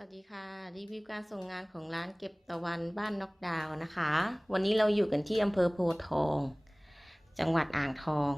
สวัสดีค่ะ รีวิวการส่งงานของร้านเก็บตะวันบ้านนอกดาวนะคะ วันนี้เราอยู่กันที่อำเภอโพทอง จังหวัดอ่างทอง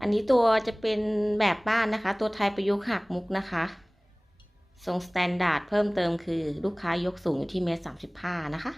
อันนี้ตัวจะเป็นแบบบ้านนะคะ ตัวไทยประยุกต์หักมุกนะคะทรงสแตนดาร์ดเพิ่มเติมคือลูกค้ายกสูงอยู่ที่เมตรสามสิบห้านะคะ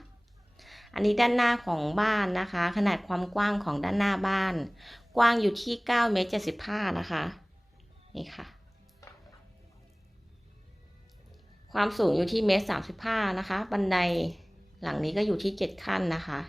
อันนี้ด้านหน้าของบ้านนะคะ ขนาดความกว้างของด้านหน้าบ้าน กว้างอยู่ที่เก้าเมตรเจ็ดสิบห้านะคะ นี่ค่ะ ความสูงอยู่ที่เมตรสามสิบห้านะคะ บันไดหลังนี้ก็อยู่ที่เจ็ดขั้นนะคะ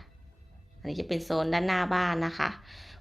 อันนี้จะเป็นโซนด้านหน้าบ้านนะคะ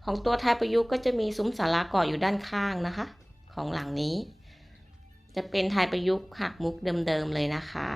ของตัวไทยประยุกต์ก็จะมีซุ้มศาลาก่ออยู่ด้านข้างนะคะ ของหลังนี้ จะเป็นไทยประยุกต์หักมุกเดิมๆเลยนะคะ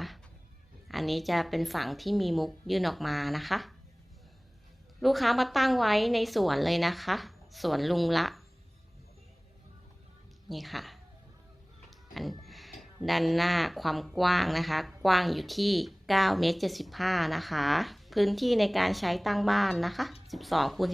อันนี้จะเป็นฝั่งที่มีมุกยื่นออกมานะคะ ลูกค้ามาตั้งไว้ในสวนเลยนะคะ สวนลุงละ นี่ค่ะ อัน ด้านหน้าความกว้างนะคะ กว้างอยู่ที่9เมตร75 นะคะ พื้นที่ในการใช้ตั้งบ้านนะคะ 12คูณ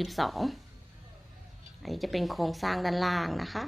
12 อันนี้จะเป็นโครงสร้างด้านล่างนะคะ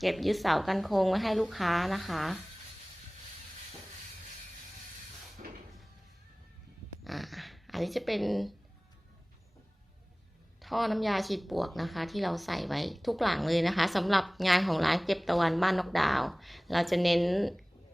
เก็บยึดเสากันโครงไว้ให้ลูกค้านะคะอ่าอันนี้จะเป็นท่อน้ำยาฉีดปวกนะคะ ที่เราใส่ไว้ทุกหลังเลยนะคะสำหรับงานของร้านเก็บตะวันบ้านนกดาว เราจะเน้น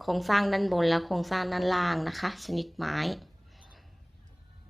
โครงสร้างด้านบนและโครงสร้างด้านล่างนะคะ ชนิดไม้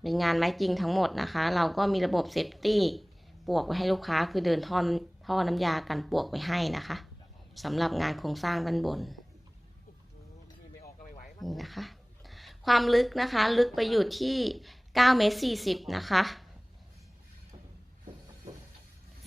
เป็นงานไม้จริงทั้งหมดนะคะ เราก็มีระบบเซฟตี้ปวกไว้ให้ลูกค้าคือเดินท่อท่อน้ำยากันปวกไว้ให้นะคะสำหรับงานโครงสร้างด้านบนนี่นะคะ ความลึกนะคะ ลึกไปอยู่ที่9เมตร40 นะคะ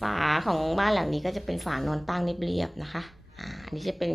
ฝาของบ้านหลังนี้ก็จะเป็นฝานอนตั้งเรียบๆนะคะ อ่าอันนี้จะเป็น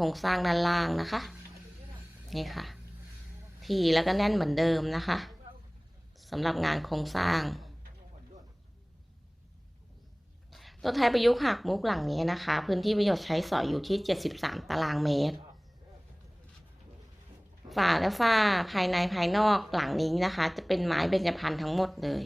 ครงสร้างด้านล่างนะคะ นี่ค่ะ ทีแล้วก็แน่นเหมือนเดิมนะคะสำหรับงานโครงสร้าง ตัวไทยประยุกต์หักมุกหลังนี้นะคะ พื้นที่ประโยชน์ใช้สอยอยู่ที่ 73 ตารางเมตร ฝาและฝ้าภายในภายนอกหลังนี้นะคะ จะเป็นไม้เบญจพรรณทั้งหมดเลย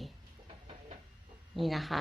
นี่นะคะ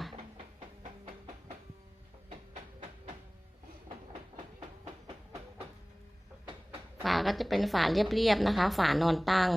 ก็จะเป็นฝาเรียบๆนะคะ ฝานอนตั้ง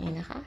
นี่นะคะ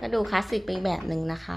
ก็ดูคลาสสิกไปแบบหนึ่งนะคะ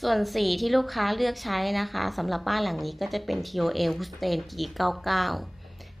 ส่วนสีที่ลูกค้าเลือกใช้นะคะสำหรับบ้านหลังนี้ก็จะเป็น TOL h u s t a i n G99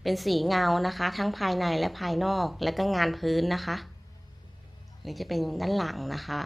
เป็นสีเงานะคะ ทั้งภายในและภายนอกและก็งานพื้นนะคะนี่จะเป็นด้านหลังนะคะ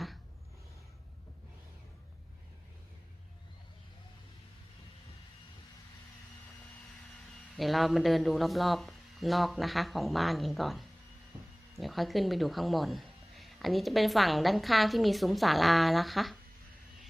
เดี๋ยวเรามาเดินดูรอบๆ นอกนะคะของบ้านกันก่อน เดี๋ยวค่อยขึ้นไปดูข้างบน อันนี้จะเป็นฝั่งด้านข้างที่มีซุ้มศาลานะคะ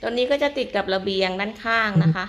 ตัวนี้ก็จะติดกับระเบียงด้านข้างนะคะ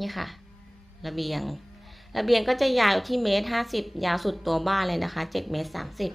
นี่ค่ะ ระเบียง ระเบียงก็จะยาวที่เมตรห้าสิบยาวสุดตัวบ้านเลยนะคะเจ็ดเมตรสามสิบ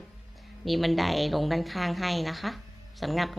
มีบันไดลงด้านข้างให้นะคะสำหรับ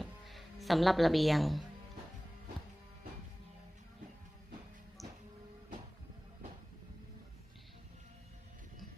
สำหรับระเบียง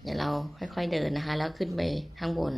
เดี๋ยวเราค่อยๆเดินนะคะ แล้วขึ้นไปข้างบน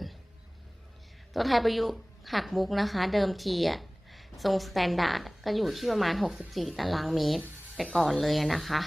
ตัวไทยประยุกต์หักมุกนะคะ เดิมทีอะทรงสแตนดาร์ดก็อยู่ที่ประมาณ 64 ตารางเมตรแต่ก่อนเลยนะคะ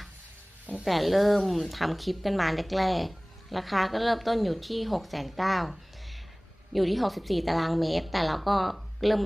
ตั้งแต่เริ่มทำคลิปกันมาแรกๆ ราคาก็เริ่มต้นอยู่ที่ 6 9 0 0 0อยู่ที่ 64 ตารางเมตร แต่เราก็เริ่ม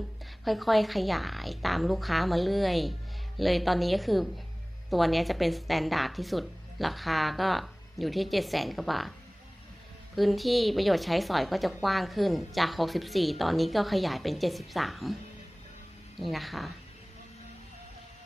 ค่อยๆ ขยายตามลูกค้ามาเรื่อย เลยตอนนี้ก็คือตัวนี้จะเป็นสแตนดาร์ดที่สุด ราคาก็อยู่ที่ 7 0 0 0 0 0กว่าบาท พื้นที่ประโยชน์ใช้สอยก็จะกว้างขึ้นจาก 64 ตอนนี้ก็ขยายเป็น 73 นี่นะคะ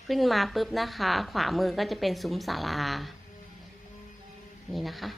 ขึ้นมาปุ๊บนะคะ ขวามือก็จะเป็นซุ้มศาลา นี่นะคะ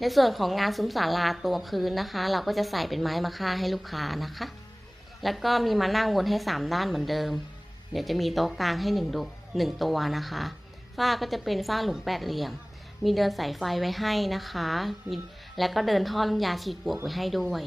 ในส่วนของงานซุ้มศาลาตัวพื้นนะคะ เราก็จะใส่เป็นไม้มะค่าให้ลูกค้านะคะ แล้วก็มีมานั่งวนให้ 3 ด้านเหมือนเดิม เดี๋ยวจะมีโต๊ะกลางให้1ดุหนึ่งตัวนะคะ ฝ้าก็จะเป็นฝ้าหลุมแปดเหลี่ยม มีเดินสายไฟไว้ให้นะคะมี แล้วก็เดินท่อน้ำยาฉีดปลวกไว้ให้ด้วย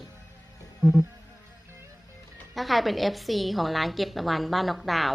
ถ้าใครเป็น FC ของร้านเก็บตะวันบ้านนอกดาว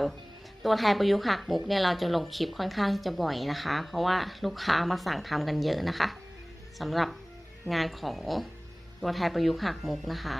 ตัวไทยประยุกต์หักมุกเนี่ยเราจะลงคลิปค่อนข้างที่จะบ่อยนะคะ เพราะว่าลูกค้ามาสั่งทำกันเยอะนะคะสำหรับงานของตัวไทยประยุกต์หักมุกนะคะ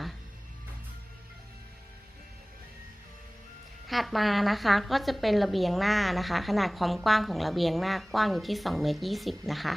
ถัดมานะคะก็จะเป็นระเบียงหน้านะคะ ขนาดความกว้างของระเบียงหน้ากว้างอยู่ที่2เมตร20นะคะ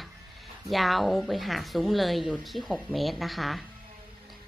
ยาวไปหาซุ้มเลยอยู่ที่ 6 เมตรนะคะ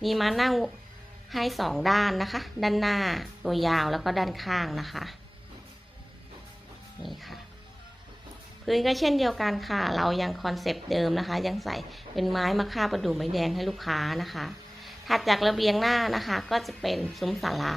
มีมานั่งให้สองด้านนะคะ ด้านหน้าตัวยาวแล้วก็ด้านข้างนะคะ นี่ค่ะ พื้นก็เช่นเดียวกันค่ะ เรายังคอนเซปต์เดิมนะคะ ยังใส่เป็นไม้มะค่าประดู่ไม้แดงให้ลูกค้านะคะ ถัดจากระเบียงหน้านะคะ ก็จะเป็นซุ้มศาลา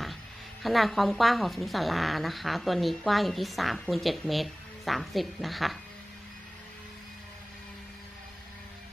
ขนาดความกว้างของซุ้มศาลานะคะ ตัวนี้กว้างอยู่ที่3คูณ7เมตร30 นะคะ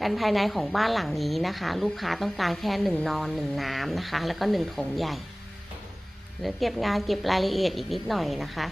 การภายในของบ้านหลังนี้นะคะ ลูกค้าต้องการแค่หนึ่งนอนหนึ่งน้ำนะคะ แล้วก็หนึ่งโถงใหญ่หรือเก็บงานเก็บรายละเอียดอีกนิดหน่อยนะคะ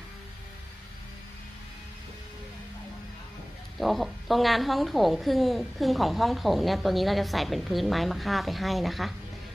ตัวตัวงานห้องโถงครึ่งครึ่งของห้องโถงเนี่ยตัวนี้เราจะใส่เป็นพื้นไม้มะค่าไปให้นะคะ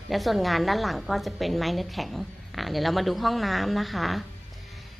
และส่วนงานด้านหลังก็จะเป็นไม้เนื้อแข็งอ่าเดี๋ยวเรามาดูห้องน้ำนะคะ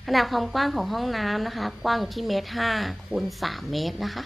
ขนาดความกว้างของห้องน้ำนะคะ กว้างอยู่ที่เมตรห้าคูณสามเมตรนะคะ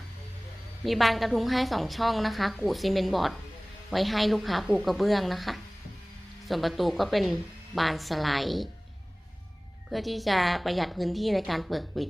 มีบานกระทุ้งให้สองช่องนะคะ กูซีเมนต์บอร์ดไว้ให้ลูกค้าปูกระเบื้องนะคะ ส่วนประตูก็เป็นบานสไลด์ เพื่อที่จะประหยัดพื้นที่ในการเปิดปิด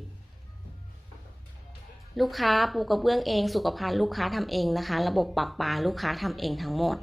ลูกค้าปูกระเบื้องเอง สุขภัณฑ์ลูกค้าทำเองนะคะ ระบบปรับปาลูกค้าทำเองทั้งหมด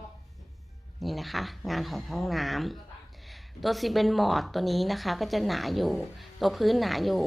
นี่นะคะ งานของห้องน้ำตัวซีเบนบอร์ดตัวนี้นะคะ ก็จะหนาอยู่ ตัวพื้นหนาอยู่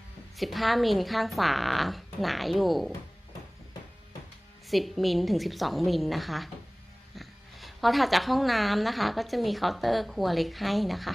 15มิลข้างฝาหนาอยู่ 10 มิลถึง 12 มิลนะคะพอถัดจากห้องน้ำนะคะ ก็จะมีเคาน์เตอร์ครัวเล็กให้นะคะ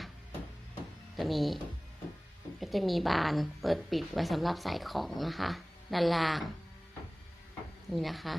ตัวนี้ก็จะมีบานเปิดปิดไว้สำหรับใส่ของนะคะ ด้านล่าง นี่นะคะ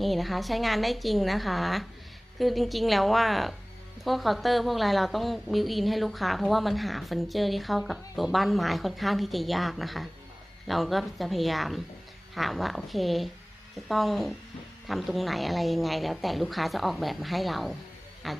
นี่นะคะใช้งานได้จริงนะคะ คือจริงๆแล้วว่า พวกเคาน์เตอร์พวกอะไรเราต้องบิวอินให้ลูกค้า เพราะว่ามันหาเฟอร์นิเจอร์ที่เข้ากับตัวบ้านไม้ค่อนข้างที่จะยากนะคะ เราก็จะพยายามถามว่าโอเค จะต้องทำตรงไหนอะไรยังไง แล้วแต่ลูกค้าจะออกแบบมาให้เราอาจ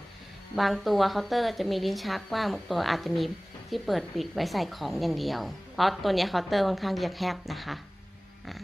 บางตัวเคาน์เตอร์จะมีลิ้นชักกว้างบางตัวอาจจะมีที่เปิดปิดไว้ใส่ของอย่างเดียว เพราะตัวเนี้ยเคาน์เตอร์ค่อนข้างจะแคบนะคะอ่า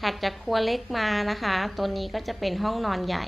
ถัดจากครัวเล็กมานะคะ ตัวนี้ก็จะเป็นห้องนอนใหญ่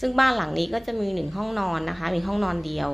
ซึ่งบ้านหลังนี้ก็จะมีหนึ่งห้องนอนนะคะ มีห้องนอนเดียว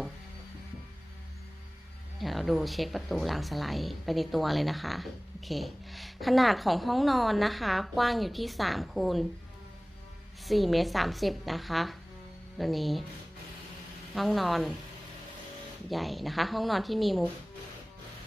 เดี๋ยวเราดูเช็คประตูหลังสไลด์ไปในตัวเลยนะคะ โอเค ขนาดของห้องนอนนะคะ กว้างอยู่ที่3คูณ4เมตร30 นะคะ ตัวนี้ ห้องนอนใหญ่นะคะ ห้องนอนที่มีมุก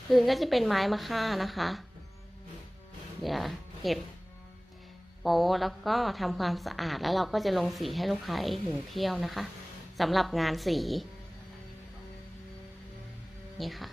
พื้นก็จะเป็นไม้มะค่านะคะ เดี๋ยวเก็บ โป๊แล้วก็ทำความสะอาดแล้วเราก็จะลงสีให้ลูกค้าอีกหนึ่งเที่ยวนะคะสำหรับงานสีนี่ค่ะ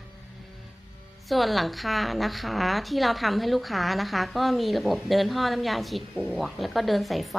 ส่วนหลังคานะคะที่เราทำให้ลูกค้านะคะ ก็มีระบบเดินท่อน้ำยาฉีดปวก แล้วก็เดินสายไฟ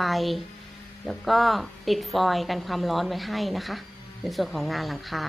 แล้วก็ติดฟอยล์กันความร้อนไว้ให้นะคะในส่วนของงานหลังคา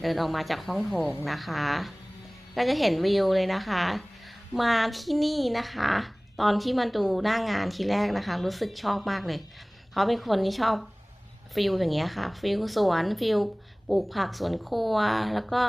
เดินออกมาจากห้องโถงนะคะ ก็จะเห็นวิวเลยนะคะ มาที่นี่นะคะ ตอนที่มาดูหน้างานทีแรกนะคะ รู้สึกชอบมากเลย เขาเป็นคนที่ชอบฟิลอย่างเงี้ยค่ะฟิลสวนฟิลปลูกผักสวนครัว แล้วก็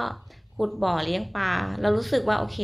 ขุดบ่อเลี้ยงปลาเรารู้สึกว่าโอเค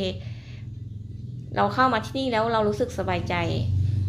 เราเข้ามาที่นี่แล้วเรารู้สึกสบายใจ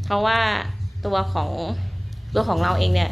เพราะว่าตัวของตัวของเราเองเนี่ย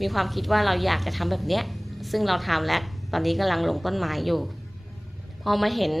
มีความคิดว่าเราอยากจะทำแบบเนี้ย ซึ่งเราทำแล้ว ตอนนี้กำลังลงต้นไม้อยู่ พอมาเห็น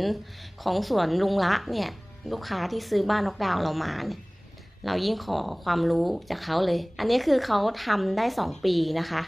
ของสวนลุงละเนี่ย ลูกค้าที่ซื้อบ้านนอกดาวเรามาเนี่ย เรายิ่งขอความรู้จากเขาเลย อันนี้คือเขาทำได้สองปีนะคะ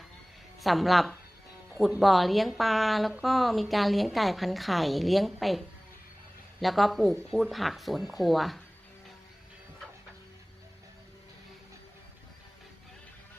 สำหรับขุดบ่อเลี้ยงปลาแล้วก็มีการเลี้ยงไก่พันไข่เลี้ยงเป็ดแล้วก็ปลูกพืชผักสวนครัว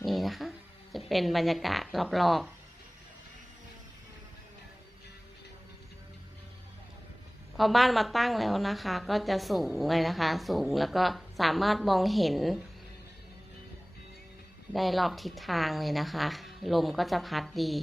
นี่นะคะ จะเป็นบรรยากาศรอบๆ พอบ้านมาตั้งแล้วนะคะ ก็จะสูงเลยนะคะ สูงแล้วก็สามารถมองเห็น ได้รอบทิศทางเลยนะคะ ลมก็จะพัดดี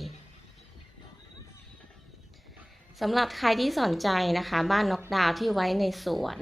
สำหรับใครที่สนใจนะคะ บ้านนกดาวที่ไว้ในสวน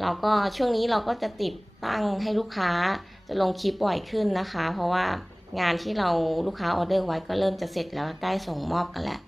เราก็ช่วงนี้เราก็จะติดตั้งให้ลูกค้าจะลงคลิปบ่อยขึ้นนะคะ เพราะว่างานที่เราลูกค้าออเดอร์ไว้ก็เริ่มจะเสร็จแล้วใกล้ส่งมอบกันแล้ว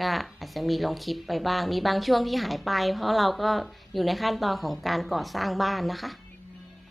ก็อาจจะมีลงคลิปไปบ้าง มีบางช่วงที่หายไป เพราะเราก็อยู่ในขั้นตอนของการก่อสร้างบ้านนะคะ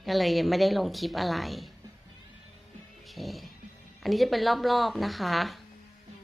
ก็เลยไม่ได้ลงคลิปอะไรโอเคอันนี้จะเป็นรอบๆนะคะ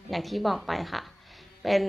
อย่างที่บอกไปค่ะ เป็น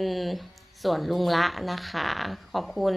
สวนลุงละนะคะ ขอบคุณ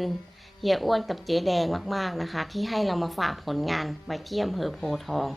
เฮียอ้วนกับเจ๊แดงมากๆนะคะ ที่ให้เรามาฝากผลงานไว้ที่อำเภอโพทอง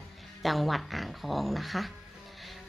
จังหวัดอ่างทองนะคะ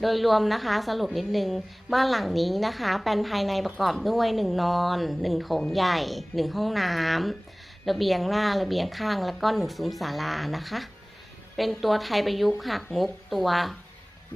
โดยรวมนะคะสรุปนิดนึงบ้านหลังนี้นะคะ แปลนภายในประกอบด้วย 1 นอน1โถงใหญ่ 1 ห้องน้ำระเบียงหน้าระเบียงข้างแล้วก็1ซุ้มศาลานะคะ เป็นตัวไทยประยุกต์หักมุกตัว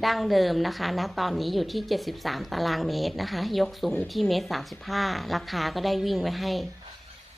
ดั้งเดิมนะคะณตอนนี้อยู่ที่ 73 ตารางเมตรนะคะ ยกสูงอยู่ที่เมตร 35 ราคาก็ได้วิ่งไว้ให้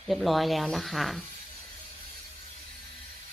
เรียบร้อยแล้วนะคะ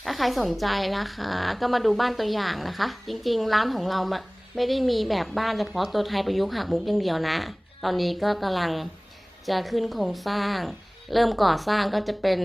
ถ้าใครสนใจนะคะ ก็มาดูบ้านตัวอย่างนะคะ จริงๆ ร้านของเรามา ไม่ได้มีแบบบ้านเฉพาะตัวไทยประยุกต์หักมุกอย่างเดียวนะ ตอนนี้ก็กำลังจะขึ้นโครงสร้าง เริ่มก่อสร้างก็จะเป็น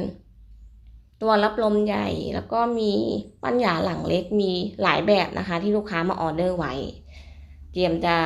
ตัวรับลมใหญ่ แล้วก็มีปัญญาหลังเล็กมีหลายแบบนะคะ ที่ลูกค้ามาออเดอร์ไว้ เตรียมจะ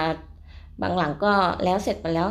บางหลังก็แล้วเสร็จไปแล้ว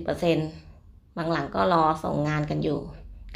50-60%บางหลังก็รอส่งงานกันอยู่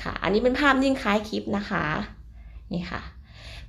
ค่ะ อันนี้เป็นภาพนิ่งคล้ายคลิปนะคะ นี่ค่ะ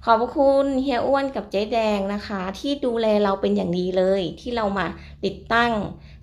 ขอบคุณเฮียอ้วนกับเจ๊แดงนะคะ ที่ดูแลเราเป็นอย่างดีเลย ที่เรามาติดตั้ง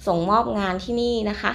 ส่งมอบงานที่นี่นะคะ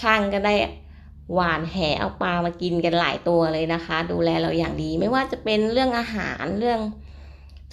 ช่างก็ได้หวานแหเอาปลามากินกันหลายตัวเลยนะคะ ดูแลเราอย่างดี ไม่ว่าจะเป็นเรื่องอาหารเรื่อง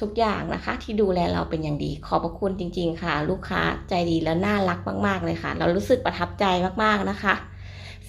ทุกอย่างนะคะ ที่ดูแลเราเป็นอย่างดี ขอบพระคุณจริง ๆ ค่ะ ลูกค้าใจดีและน่ารักมาก ๆ เลยค่ะ เรารู้สึกประทับใจมากๆนะคะ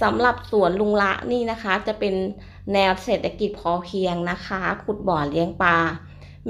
สำหรับสวนลุงละนี่นะคะ จะเป็นแนวเศรษฐกิจพอเพียงนะคะ ขุดบ่อเลี้ยงปลา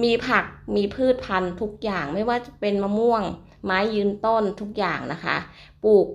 มีผักมีพืชพันธุ์ทุกอย่างไม่ว่าจะเป็นมะม่วง ไม้ยืนต้นทุกอย่างนะคะ ปลูก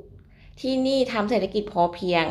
ที่นี่ทำเศรษฐกิจพอเพียง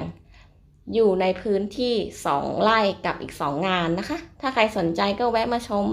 อยู่ในพื้นที่สองไร่กับอีกสองงานนะคะ ถ้าใครสนใจก็แวะมาชม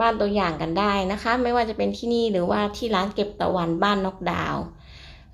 บ้านตัวอย่างกันได้นะคะ ไม่ว่าจะเป็นที่นี่หรือว่าที่ร้านเก็บตะวันบ้านนกดาว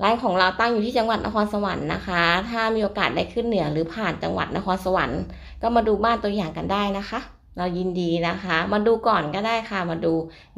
ร้านของเราตั้งอยู่ที่จังหวัดนครสวรรค์นะคะ ถ้ามีโอกาสได้ขึ้นเหนือหรือผ่านจังหวัดนครสวรรค์ ก็มาดูบ้านตัวอย่างกันได้นะคะ เรายินดีนะคะ มาดูก่อนก็ได้ค่ะ มาดู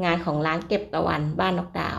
งานของร้านเก็บตะวันบ้านนกดาว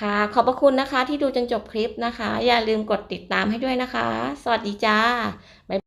ค่ะ ขอบพระคุณนะคะที่ดูจนจบคลิปนะคะ อย่าลืมกดติดตามให้ด้วยนะคะ สวัสดีจ้า